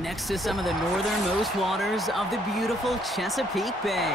Next to some of the northernmost waters of the beautiful Chesapeake Bay.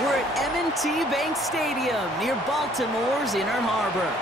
We're at M&T Bank Stadium near Baltimore's Inner Harbor.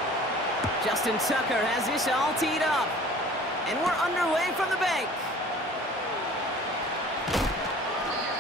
Justin Tucker has this all teed up. And we're underway from the bank.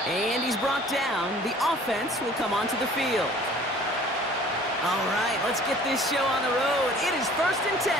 And he's brought down. The offense will come onto the field. All right, let's get this show on the road. It is first and 10.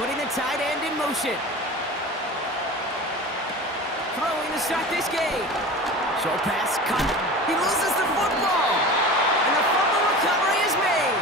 Putting the tight end in motion. Throwing to start this game. Short pass cut. He loses the football. And the fumble recovery is made.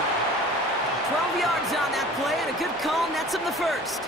12 yards on that play and a good call nets him the first.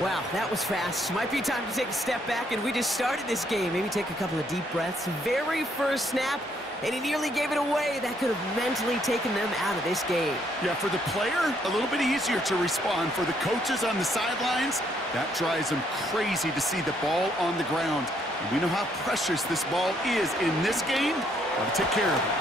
Wow, that was fast. Might be time to take a step back, and we just started this game. Maybe take a couple of deep breaths. Very first snap, and he nearly gave it away. That could have mentally taken them out of this game. Yeah, for the player, a little bit easier to respond. For the coaches on the sidelines, that drives them crazy to see the ball on the ground. And we know how precious this ball is in this game. Got to take care of it.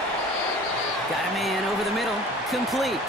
Got a man over the middle. Complete.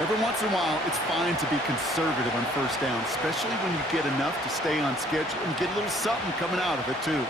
Every once in a while, it's fine to be conservative on first down, especially when you get enough to stay on schedule and get a little something coming out of it, too.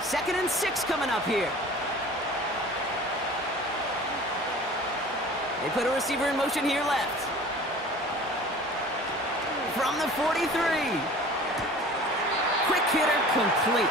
Second and six coming up here. They put a receiver in motion here left. From the 43. Quick hitter complete.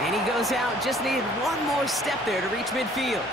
And he goes out, just needed one more step there to reach midfield.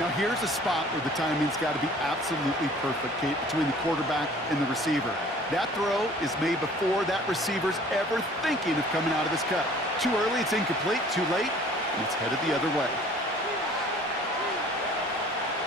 Now here's a spot where the timing's got to be absolutely perfect, Kate, between the quarterback and the receiver. That throw is made before that receiver's ever thinking of coming out of his cut. Too early, it's incomplete. Too late, and it's headed the other way.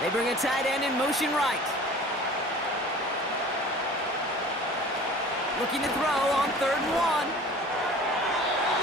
They bring a tight end in motion right. Looking to throw on third and one.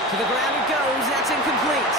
To the ground it goes. That's incomplete.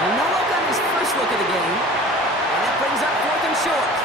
And no look on his first look of the game. And that brings up fourth and short.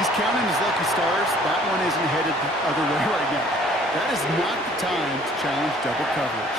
He's counting his lucky stars. That one isn't headed the other way right now. That is not the time to challenge double coverage.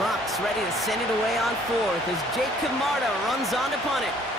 Bucks ready to send it away on fourth as Jake Camarda runs on to punt it.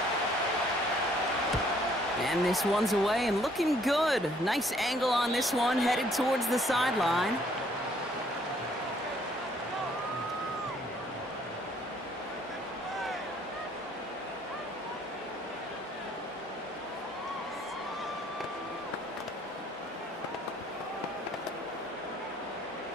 And this one's away and looking good. Nice angle on this one, headed towards the sideline.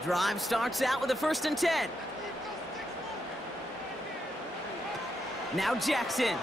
Drive starts out with a first and 10. Now Jackson.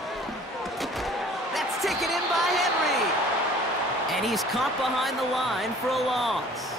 Taken in by Henry. And he's caught behind the line for a loss.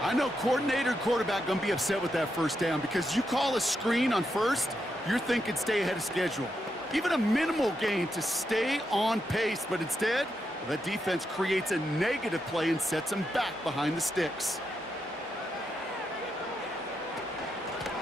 I know coordinator and quarterback going to be upset with that first down because you call a screen on first, you're thinking stay ahead of schedule. Even a minimal gain to stay on pace, but instead, the defense creates a negative play and sets him back behind the sticks.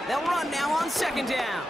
They'll run now on second down.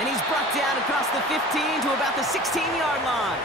And he's brought down across the 15 to about the 16-yard line.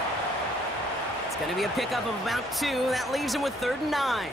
It's going to be a pickup of about two. That leaves him with third and nine.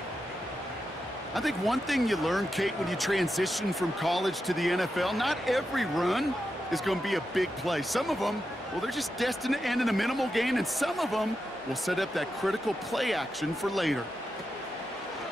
I think one thing you learn, Kate, when you transition from college to the NFL, not every run is going to be a big play. Some of them, well, they're just destined to end in a minimal gain, and some of them will set up that critical play action for later.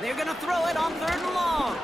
They're going to throw it on third and long.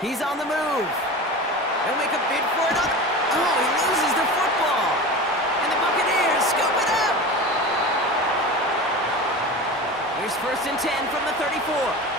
He's on the move. They'll make a bid for it. Up. Oh, he loses the football. And the Buccaneers scoop it up. Here's first and 10 from the 34.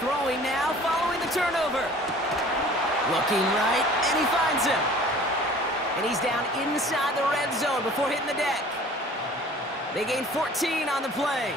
Throwing now, following the turnover. Looking right, and he finds him. And he's down inside the red zone before hitting the deck. They gain 14 on the play.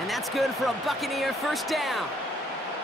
And that's good for a Buccaneer first down.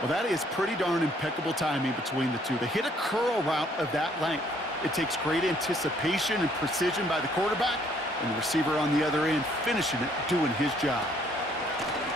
Well, that is pretty darn impeccable timing between the two. They hit a curl route of that length. It takes great anticipation and precision by the quarterback, and the receiver on the other end finishing it, doing his job.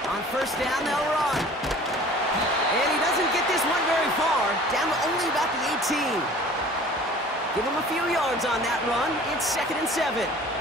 On first down, they'll run. And he doesn't get this one very far, down to only about the 18. Give him a few yards on that run. It's second and seven.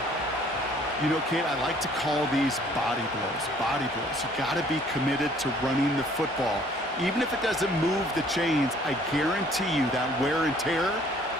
You know, Kate, I like to call these body blows. Body blows. You got to be committed to running the football. Even if it doesn't move the chains, I guarantee you that wear and tear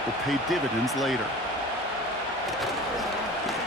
will pay dividends later.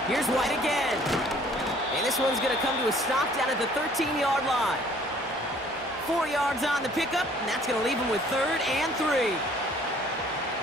Here's White again. And this one's going to come to a stop down at the 13-yard line. Four yards on the pickup, and that's going to leave him with third and three.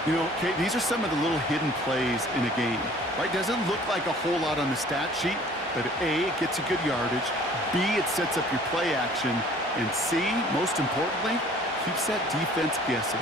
You know, Kate, these are some of the little hidden plays in a game. Right? Doesn't look like a whole lot on the stat sheet, but A, it gets a good yardage. B, it sets up your play action. And C, most importantly, keeps that defense guessing.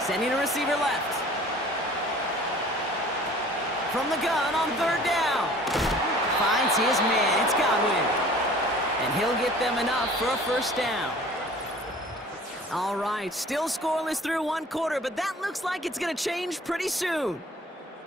Sending a receiver left. From the gun on third down. Finds his man. It's Godwin. And he'll get them enough for a first down. All right, still scoreless through one quarter, but that looks like it's going to change pretty soon.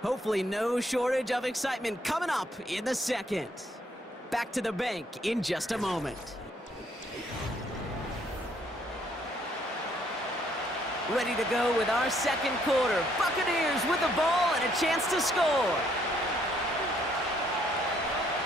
Hopefully no shortage of excitement coming up in the second. Back to the bank in just a moment. Ready to go with our second quarter. Buccaneers with the ball and a chance to score.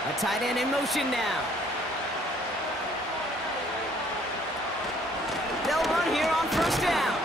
A tight end in motion now. They'll run here on first down.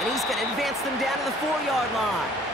And he's going to advance them down to the four-yard line.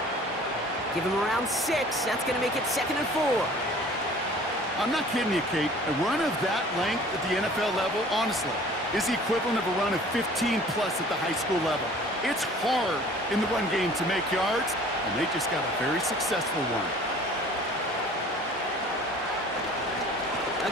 Give him around six. That's going to make it second and four. I'm not kidding you, Kate. A run of that length at the NFL level, honestly, is the equivalent of a run of 15 plus at the high school level. It's hard in the run game to make yards, and they just got a very successful one.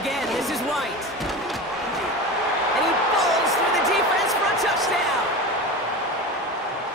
Again, this is White. And he falls through the defense for a touchdown.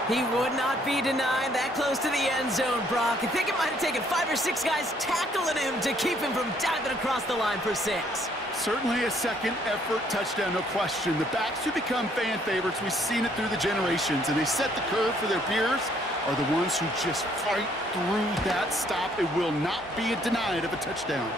He would not be denied that close to the end zone, Brock. I think it might have taken five or six guys tackling him to keep him from diving across the line for six. Certainly a second effort touchdown, no question. The backs who become fan favorites, we've seen it through the generations, and they set the curve for their peers, are the ones who just fight through that stop. It will not be a denied of a touchdown.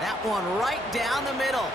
That one right down the middle.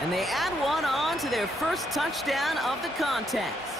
And they add one on to their first touchdown of the contest.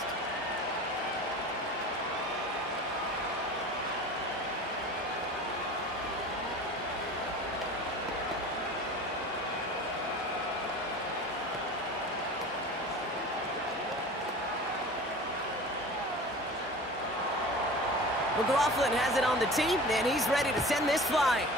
McLaughlin has it on the team, and he's ready to send this flying.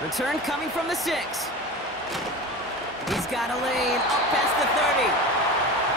Return coming from the six. He's got a lane up past the 30.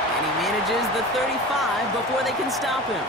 And he manages the 35 before they can stop him.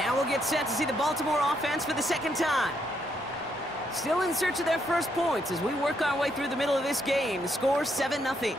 Now we'll get set to see the Baltimore offense for the second time. Still in search of their first points as we work our way through the middle of this game. The score 7-0.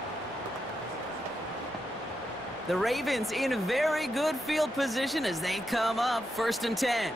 The Ravens in a very good field position as they come up first and 10.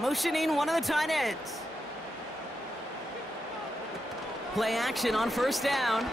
Motioning one of the tight ends. Play action on first down.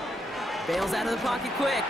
Bails out of the pocket quick.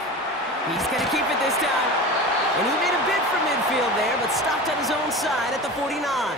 He's going to keep it this time. And he made a bid for midfield there, but stopped on his own side at the 49.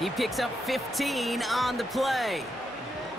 He picks up 15 on the play.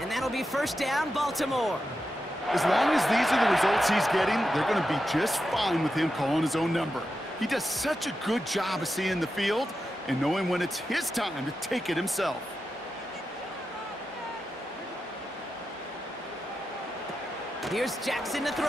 And that'll be first down, Baltimore. As long as these are the results he's getting, they're going to be just fine with him calling his own number. He does such a good job of seeing the field and knowing when it's his time to take it himself. Here's Jackson to throw.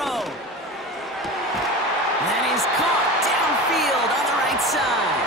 That is caught downfield on the right side.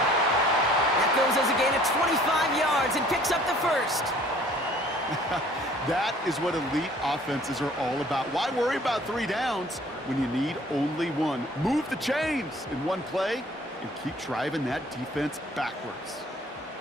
That goes as a gain of 25 yards and picks up the first. that is what elite offenses are all about. Why worry about three downs when you need only one? Move the chains in one play and keep driving that defense backwards.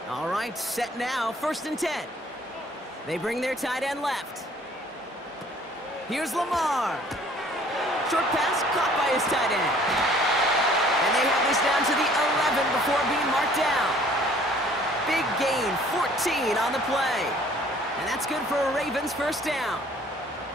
All right, set now, first and 10. They bring their tight end left. Here's Lamar. Short pass caught by his tight end. And they have this down to the 11 before being marked down. Big gain, 14 on the play. And that's good for a Ravens first down.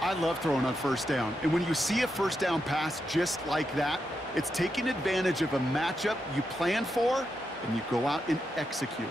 I love throwing on first down. And when you see a first down pass just like that, it's taking advantage of a matchup you plan for, and you go out and execute.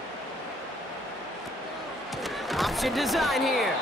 Option design here.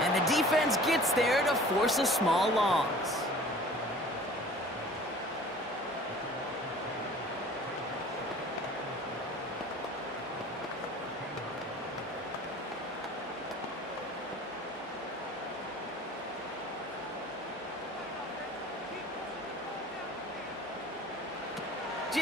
And the defense gets there to force a small loss.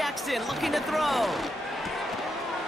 Jackson looking to throw.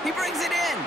He brings it in.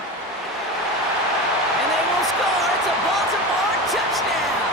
And they will score. It's a Baltimore touchdown.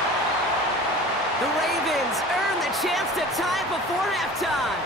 The Ravens earn the chance to tie before halftime.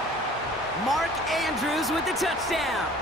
Mark Andrews with the touchdown.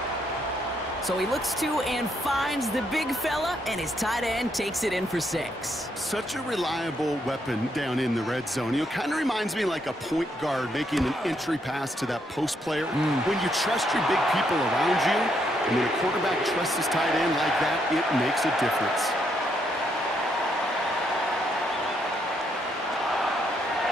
So he looks to and finds the big fella, and his tight end takes it in for six. Such a reliable weapon down in the red zone. You know, kind of reminds me like a point guard making an entry pass to that post player. Mm. When you trust your big people around you, and when a quarterback trusts his tight end like that, it makes a difference.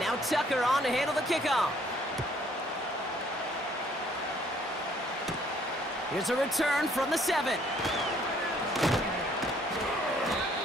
Now Tucker on to handle the kickoff. Here's a return from the seven.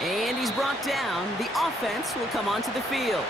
And he's brought down. The offense will come onto the field.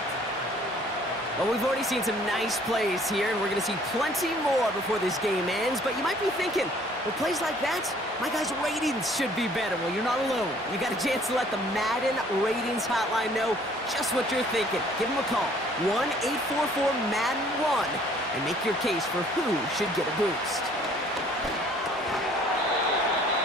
Well, we've already seen some nice plays here, and we're going to see plenty more before this game ends. But you might be thinking, with plays like that, my guys' ratings should be better. Well, you're not alone. You got a chance to let the Madden Ratings Hotline know just what you're thinking. Give them a call, 1-844-MADDEN-1, and make your case for who should get a boost.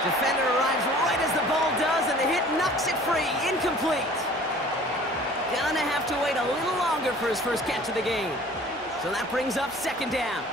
Defender arrives right as the ball does, and the hit knocks it free. Incomplete. Gonna have to wait a little longer for his first catch of the game. So that brings up second down.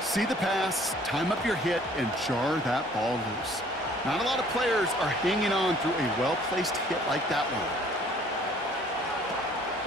See the pass, time up your hit, and jar that ball loose. Not a lot of players are hanging on through a well-placed hit like that one.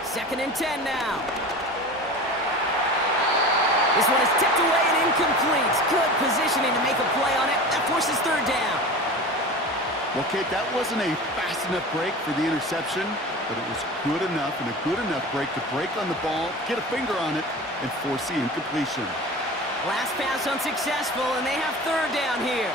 Second and 10 now. This one is tipped away and incomplete. Good positioning to make a play on it. That forces third down. Well, Kate, that wasn't a fast enough break for the interception, but it was good enough and a good enough break to break on the ball, get a finger on it, and force the incompletion. Last pass unsuccessful, and they have third down here.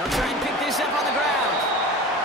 They'll try and pick this up on the ground.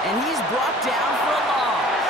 And he's brought down for a loss.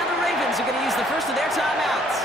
Now the Ravens are going to use the first of their timeouts.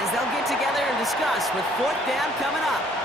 As they'll get together and discuss with fourth down coming up.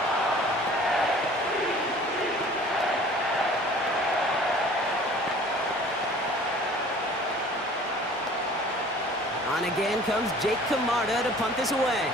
Again comes Jake Camarda to punt this away.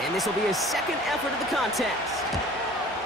And this will be his second effort of the contest.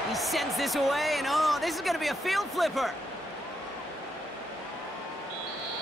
He sends this away, and oh, this is going to be a field flipper.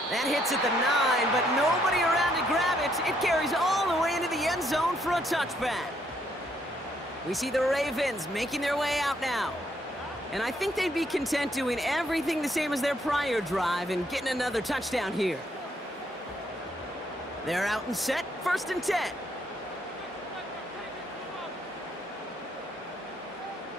That hits at the nine, but nobody around to grab it. It carries all the way into the end zone for a touchback. We see the Ravens making their way out now. And I think they'd be content doing everything the same as their prior drive and getting another touchdown here. They're out and set, first and 10.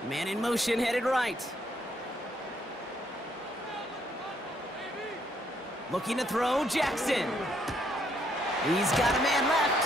Man in motion, headed right. Looking to throw, Jackson. He's got a man left.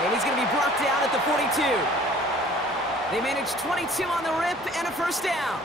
And he's going to be brought down at the 42. They managed 22 on the rip and a first down.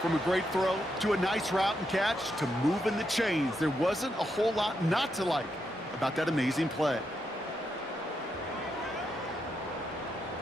From a great throw to a nice route and catch to moving the chains, there wasn't a whole lot not to like about that amazing play.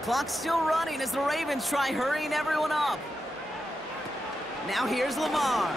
Clock's still running as the Ravens try hurrying everyone up. Now here's Lamar.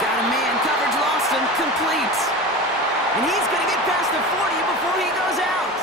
Got a man, coverage lost him, complete. And he's going to get past the 40 before he goes out.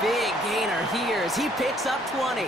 Big gainer here as he picks up 20.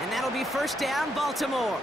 And that'll be first down, Baltimore.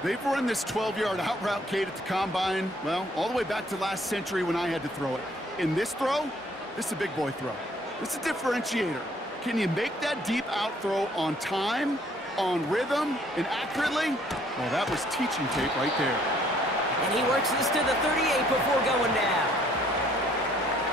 They've run this 12-yard out route, Kate, at the Combine, well, all the way back to last century when I had to throw it. In this throw, this is a big boy throw. This is a differentiator. Can you make that deep out throw on time, on rhythm, and accurately? Well, that was teaching tape right there. And he works this to the 38 before going down.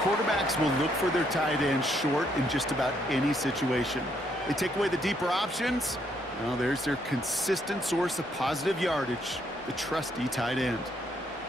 Quarterbacks will look for their tight end short in just about any situation. They take away the deeper options, well, there's their consistent source of positive yardage, the trusty tight end.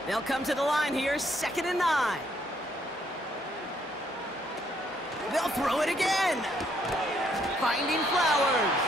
They'll come to the line here, second and nine. They'll throw it again. Finding Flowers.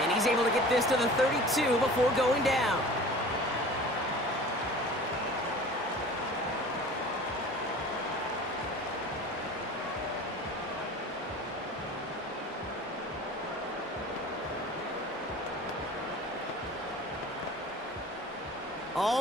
And he's able to get this to the 32 before going down.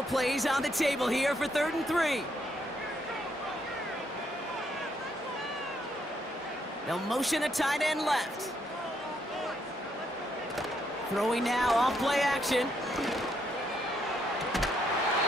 Plays on the table here for third and three. They'll motion a tight end left. Throwing now, off play action.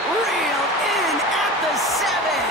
Reeled in at the seven.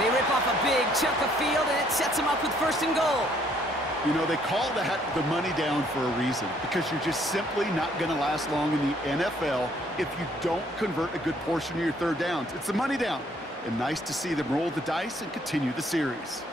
They rip off a big chunk of field, and it sets them up with first and goal. You know, they call that the money down for a reason because you're just simply not going to last long in the NFL if you don't convert a good portion of your third downs. It's the money down. And nice to see them roll the dice and continue the series.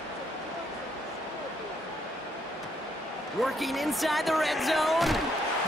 Working inside the red zone.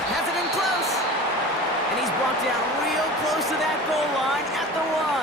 Has it in close. And he's brought down real close to that goal line at the one.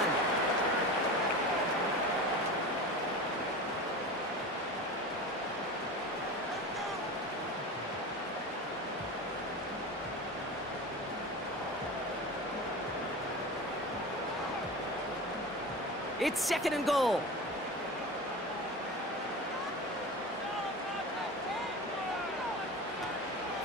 It's second and goal.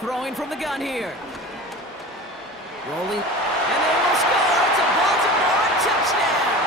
Throwing from the gun here. Rolling. And they will score. It's a Baltimore touchdown.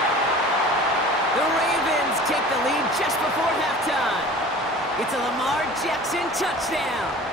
The Ravens take the lead just before halftime. It's a Lamar Jackson touchdown.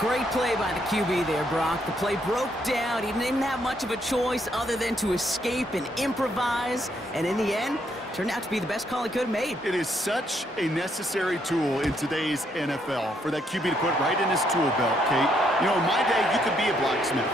Great play by the QB there, Brock. The play broke down. He didn't have much of a choice other than to escape and improvise. And in the end, turned out to be the best call he could have made. It is such a necessary tool in today's NFL for that QB to put right in his tool belt, Kate. You know, in my day, you could be a blacksmith.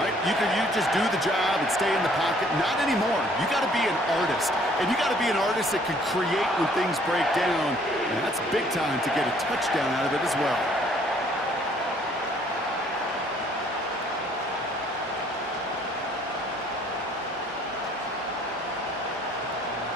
Right? You could you just do the job and stay in the pocket. Not anymore. You got to be an artist. And you got to be an artist that can create when things break down. And that's big time to get a touchdown out of it as well.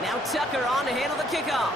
Now Tucker on to handle the kickoff.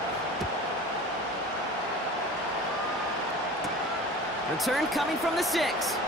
Return coming from the six.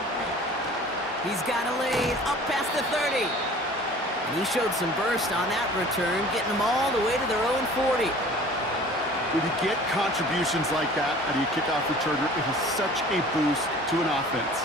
He's got a lane up past the 30. And he showed some burst on that return, getting them all the way to their own 40. When you get contributions like that out of your kickoff returner, it is such a boost to an offense.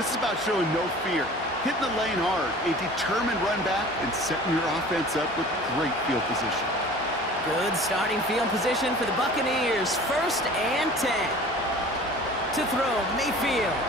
This is about showing no fear, hitting the lane hard, a determined run back, and setting your offense up with great field position. Good starting field position for the Buccaneers. First and 10. To throw, Mayfield.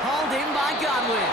Hauled in by Godwin.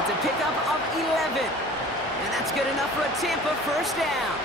It's a pickup of 11. And that's good enough for a Tampa first down.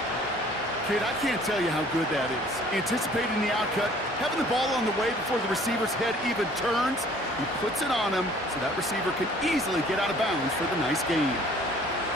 Kid, I can't tell you how good that is. Anticipating the outcut, having the ball on the way before the receiver's head even turns, he puts it on him so that receiver can easily get out of bounds for the nice gain.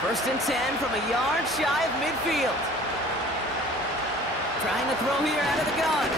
First and 10 from a yard shy of midfield. Trying to throw here out of the gun.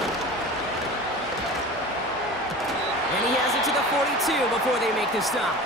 And he has it to the 42 before they make the stop.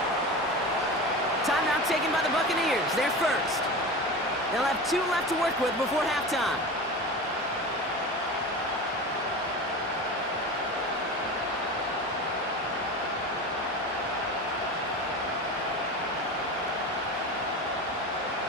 Timeout taken by the Buccaneers. They're first. They'll have two left to work with before halftime.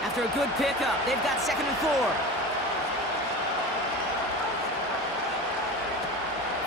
After a good pickup, they've got second and four.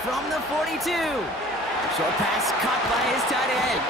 From the 42. Short pass caught by his tight end.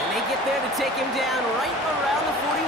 And they get there to take him down right around the 41.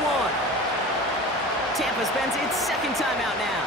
Tampa spends its second timeout now.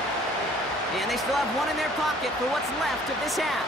And they still have one in their pocket for what's left of this half.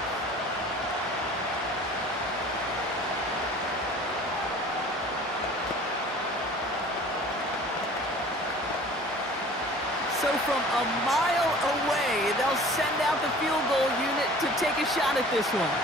So from a mile away, they'll send out the field goal unit to take a shot at this one.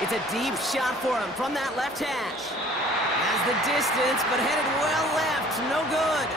It's a deep shot for him from that left hash. Has the distance, but headed well left. No good.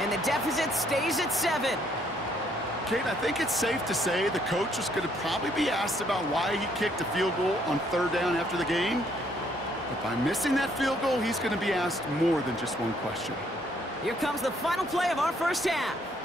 And the deficit stays at seven. Kate, I think it's safe to say the coach is going to probably be asked about why he kicked a field goal on third down after the game. But by missing that field goal, he's going to be asked more than just one question. Here comes the final play of our first half.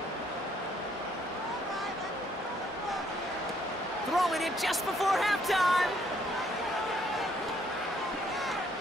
Throwing it just before halftime.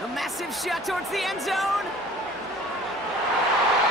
A massive shot towards the end zone.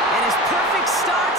And his perfect start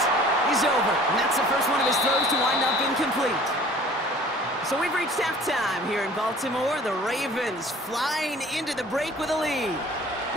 is over. And that's the first one of his throws to wind up incomplete. So we've reached halftime here in Baltimore. The Ravens flying into the break with a lead.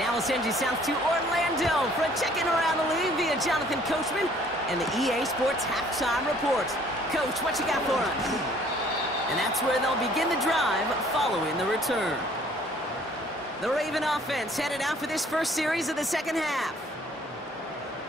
Now we'll send you south to Orlando. For a check-in around the league via Jonathan Coachman and the EA Sports Halftime Report. Coach, what you got for us? And that's where they'll begin the drive following the return. The Raven offense headed out for this first series of the second half.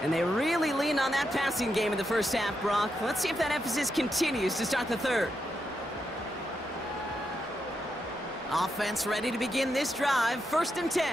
And they really leaned on that passing game in the first half, Brock. Let's see if that emphasis continues to start the third. Offense ready to begin this drive, first and 10.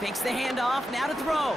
Fakes the handoff, now to throw.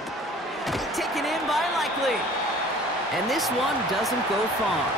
Taken in by Likely. And this one doesn't go far.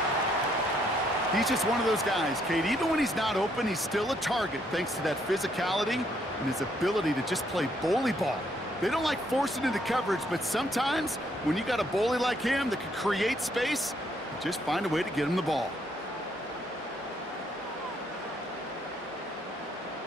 He's just one of those guys, Kate. Even when he's not open, he's still a target thanks to that physicality and his ability to just play bully ball. They don't like forcing into coverage, but sometimes when you got a bully like him that can create space, just find a way to get him the ball.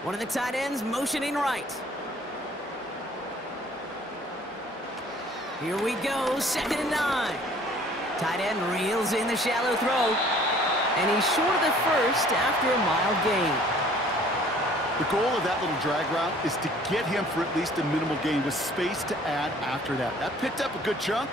One of the tight ends motioning right. Here we go, second and nine. Tight end reels in the shallow throw. And he's short of the first after a mild gain. The goal of that little drag route is to get him for at least a minimal gain with space to add after that. That picked up a good chunk,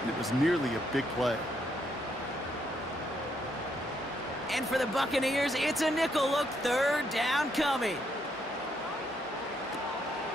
and it was nearly a big play. And for the Buccaneers, it's a nickel look, third down coming.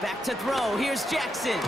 Back to throw, here's Jackson.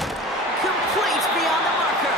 Complete beyond the marker.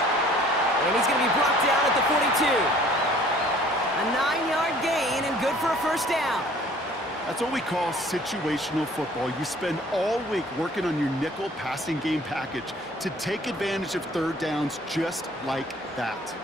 And he's going to be brought down at the 42. A nine-yard gain and good for a first down. That's what we call situational football. You spend all week working on your nickel passing game package to take advantage of third downs just like that.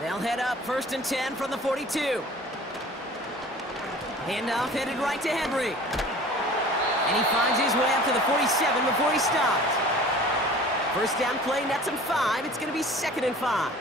They'll head up first and 10 from the 42. Handoff headed right to Henry. And he finds his way up to the 47 before he stops. First down play, nets him five. It's going to be second and five.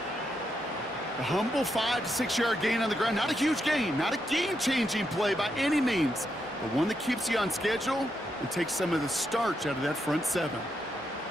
A humble five to six yard gain on the ground. Not a huge gain, not a game-changing play by any means, but one that keeps you on schedule and takes some of the starch out of that front seven.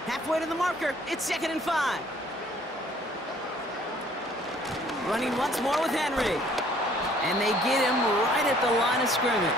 Halfway to the marker, it's second and five. Running once more with Henry. And they get him right at the line of scrimmage.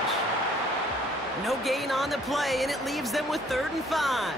No gain on the play, and it leaves them with third and five.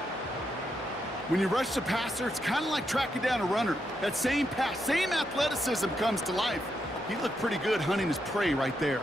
When you rush the passer, it's kind of like tracking down a runner. That same pass, same athleticism comes to life. He looked pretty good hunting his prey right there.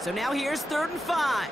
So now here's third and five.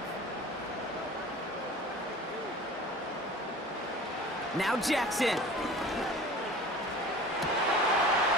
Now Jackson.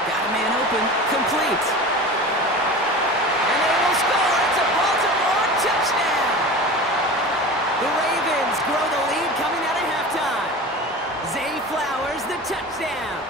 Got a man open. Complete. And they will score. It's a Baltimore touchdown. The Ravens grow the lead coming. Zay Flowers, the touchdown.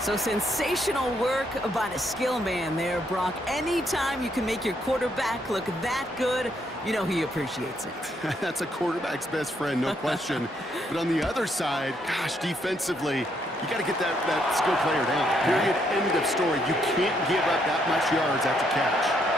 So sensational work by the skill man there, Brock. Anytime you can make your quarterback look that good, you know he appreciates it. That's a quarterback's best friend, no question. but on the other side, gosh, defensively, you got to get that, that skill player down. Period, end of story. You can't give up that much yards after catch.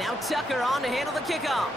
Now Tucker on to handle the kickoff.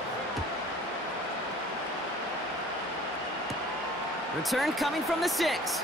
Return coming from the six.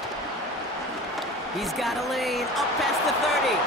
He's got a lane up past the 30.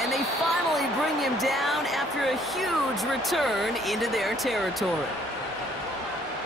And they finally bring him down after a huge return into their territory.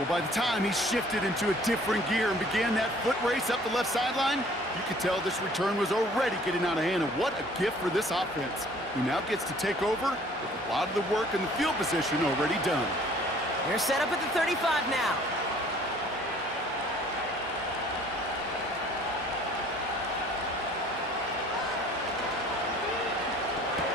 Well, by the time he shifted into a different gear and began that foot race up the left sideline, you could tell this return was already getting out of hand. And what a gift for this offense, who now gets to take over with a lot of the work in the field position already done. They're set up at the 35 now.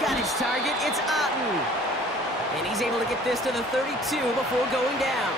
Got his target. It's Otton. And he's able to get this to the 32 before going down.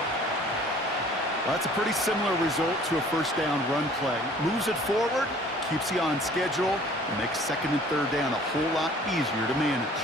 Well, that's a pretty similar result to a first down run play. Moves it forward, keeps you on schedule, and makes second and third down a whole lot easier to manage.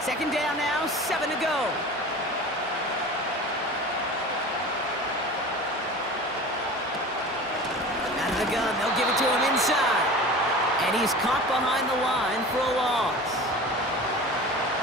Second down now, seven to go. Out of the gun. They'll give it to him inside. And he's caught behind the line for a loss.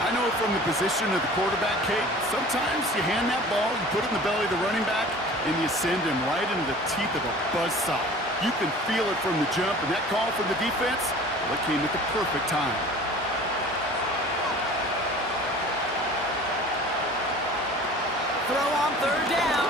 I know from the position of the quarterback, Kate, sometimes you hand that ball, you put it in the belly of the running back, and you send him right into the teeth of a buzzsaw. You can feel it from the jump, and that call from the defense, well, it came at the perfect time. Throw on third down.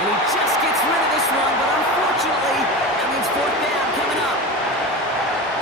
And he just gets rid of this one, but unfortunately, that means fourth down coming up.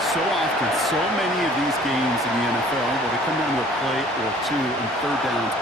So often, so many of these games in the NFL where they come down to a play or two and third downs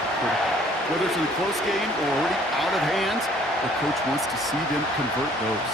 Whether it's in a close game or already out of hand, the coach wants to see them convert those.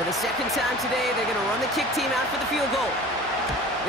For the second time today, they're going to run the kick team out for the field goal.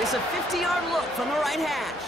It's a 50-yard look from the right hash.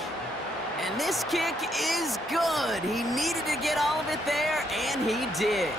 And this kick is good. He needed to get all of it there, and he did.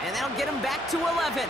And that'll get him back to 11.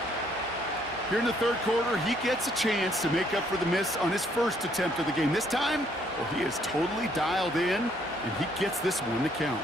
Here in the third quarter, he gets a chance to make up for the miss on his first attempt of the game. This time, well, he is totally dialed in, and he gets this one to count.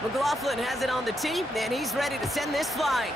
McLaughlin has it on the tee, and he's ready to send this flying.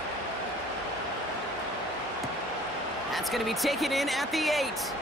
That's going to be taken in at the eight.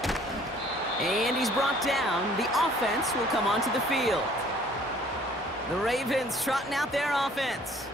And he's brought down. The offense will come onto the field. The Ravens trotting out their offense.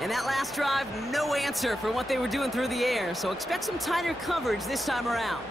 And that last drive, no answer for what they were doing through the air, so expect some tighter coverage this time around.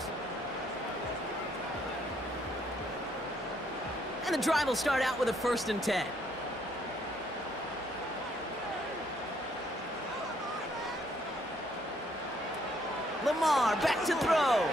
And the drive will start out with a first and 10. Lamar back to throw.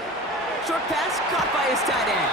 Short pass caught by his tight end.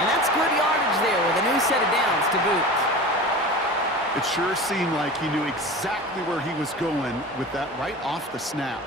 And that's good yardage there with a new set of downs to boot. It sure seemed like he knew exactly where he was going with that right off the snap.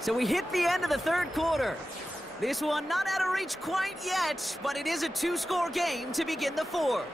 So we hit the end of the third quarter. This one not out of reach quite yet, but it is a two-score game to begin the fourth.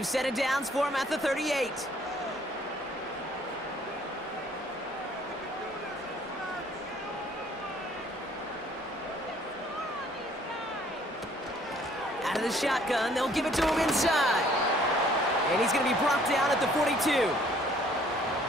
New set of downs for him at the 38. Out of the shotgun, they'll give it to him inside. And he's going to be brought down at the 42.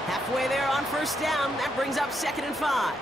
Halfway there on first down, that brings up second and five.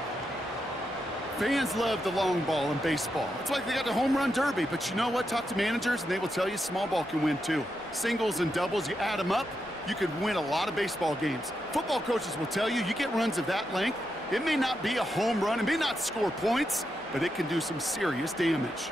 Fans love the long ball in baseball. It's like they got the home run derby, but you know what? Talk to managers and they will tell you small ball can win too. Singles and doubles, you add them up, you could win a lot of baseball games. Football coaches will tell you, you get runs of that length, it may not be a home run, it may not score points, but it can do some serious damage.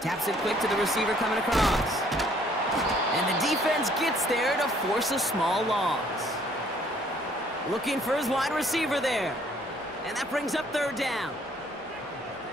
Taps it quick to the receiver coming across. And the defense gets there to force a small loss. Looking for his wide receiver there. And that brings up third down.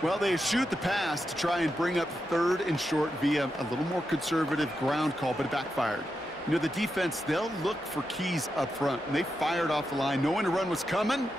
Well, they shoot the pass to try and bring up third and short via a little more conservative ground call, but it backfired. You know, the defense, they'll look for keys up front, and they fired off the line knowing the run was coming,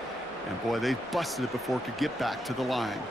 and boy, they busted it before it could get back to the line.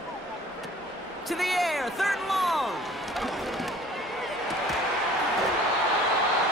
To the air, third and long.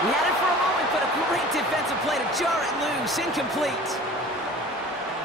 We had it for a moment, but a great defensive play to jar it loose, incomplete.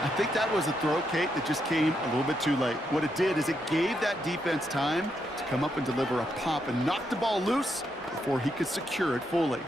I think that was a throw, Kate, that just came a little bit too late. What it did is it gave that defense time to come up and deliver a pop and knock the ball loose before he could secure it fully.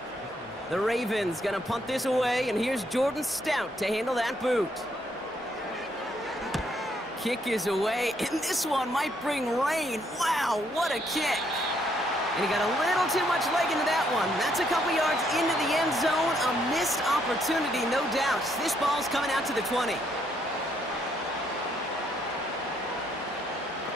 The Ravens gonna punt this away, and here's Jordan Stout to handle that boot. Kick is away, and this one might bring rain. Wow, what a kick. And he got a little too much leg into that one. That's a couple yards into the end zone. A missed opportunity, no doubt. This ball's coming out to the 20.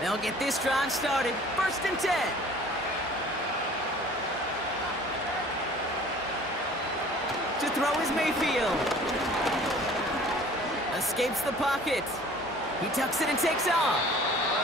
They'll get this drive started. First and 10. To throw is Mayfield. Escapes the pocket. He tucks it and takes off.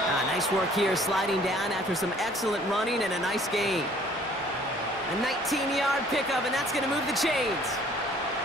Ah, nice work here, sliding down after some excellent running and a nice gain. A 19-yard pickup, and that's going to move the chains.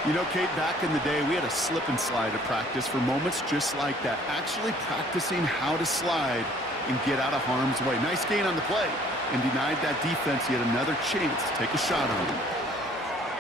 You know, Kate, back in the day, we had a slip and slide at practice for moments just like that. Actually practicing how to slide and get out of harm's way. Nice gain on the play and denied that defense yet another chance to take a shot on him.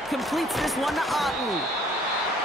Completes this one to Otton.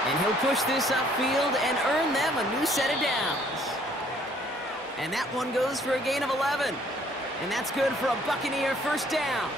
And he'll push this upfield and earn them a new set of downs. And that one goes for a gain of 11. And that's good for a Buccaneer first down.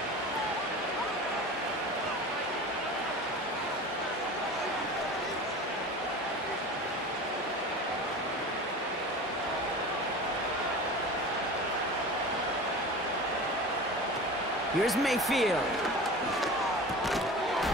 Here's Mayfield.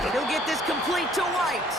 And he'll get this complete to White.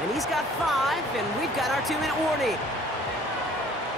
And he's got five, and we've got our two-minute warning.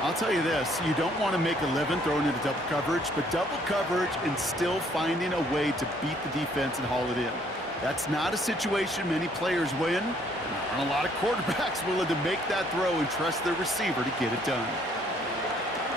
I'll tell you this, you don't want to make a living throwing into double coverage, but double coverage and still finding a way to beat the defense and haul it in. That's not a situation many players win, and a lot of quarterbacks willing to make that throw and trust their receiver to get it done.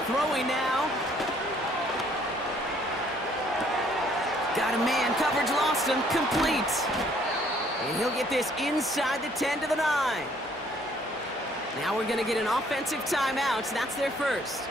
Throwing now. Got a man, coverage lost him, complete. And he'll get this inside the 10 to the 9. Now we're going to get an offensive timeout. So That's their first.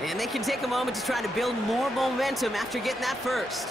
And they can take a moment to try to build more momentum after getting that first.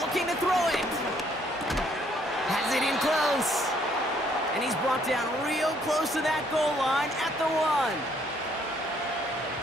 Looking to throw it. Has it in close. And he's brought down real close to that goal line at the one.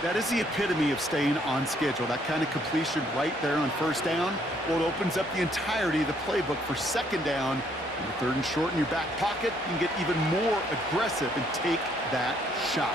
That is the epitome of staying on schedule. That kind of completion right there on first down. Well, it opens up the entirety of the playbook for second down. And third and short in your back pocket, you can get even more aggressive and take that shot.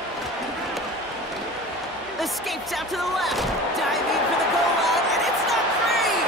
Escapes out to the left. Diving for the goal line, and it's not free.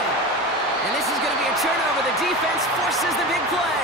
And this is going to be a turnover. The defense forces the big play.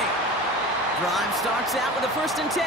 Drive starts out with a first and 10.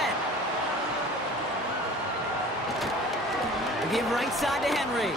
Give right side to Henry.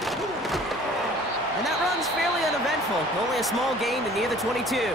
And that run's fairly uneventful. Only a small gain to near the 22.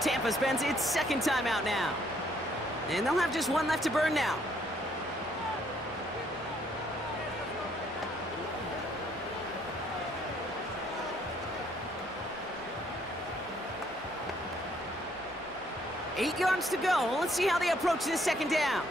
Tampa spends its second timeout now. And they'll have just one left to burn now. Eight yards to go. Let's see how they approach this second down.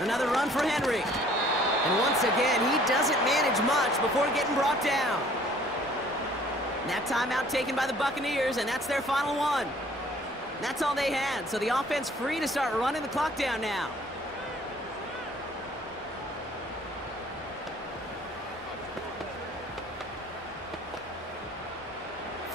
Another run for Henry. And once again, he doesn't manage much before getting brought down. That timeout taken by the Buccaneers, and that's their final one. That's all they had, so the offense free to start running the clock down now.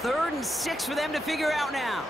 Third and six for them to figure out now.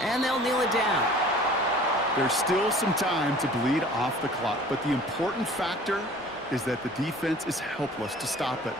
And they'll kneel it down. There's still some time to bleed off the clock, but the important factor is that the defense is helpless to stop it.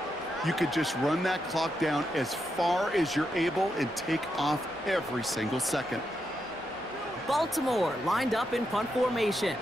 You could just run that clock down as far as you're able and take off every single second. Baltimore lined up in punt formation.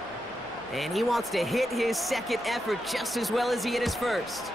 And he wants to hit his second effort just as well as he hit his first.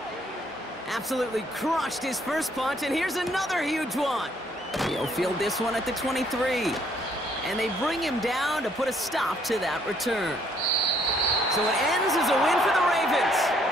Absolutely crushed his first punt, and here's another huge one. He'll field this one at the 23. And they bring him down to put a stop to that return. So it ends as a win for the Ravens.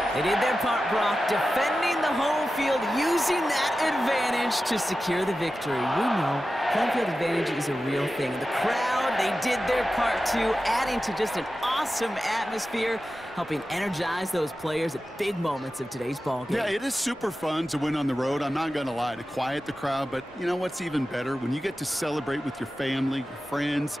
They did their part, Brock, defending the home field, using that advantage to secure the victory. We know home field advantage is a real thing. The crowd, they did their part too, adding to just an awesome atmosphere, helping energize those players at big moments of today's ball game. Yeah, it is super fun to win on the road. I'm not going to lie, to quiet the crowd. But you know what's even better? When you get to celebrate with your family, your friends,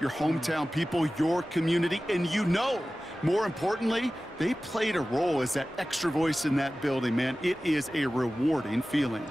your hometown people, your community, and you know more importantly, they played a role as that extra voice in that building, man. It is a rewarding feeling.